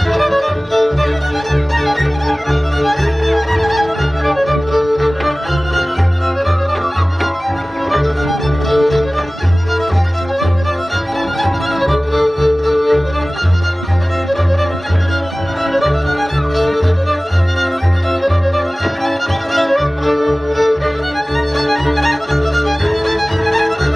Thank.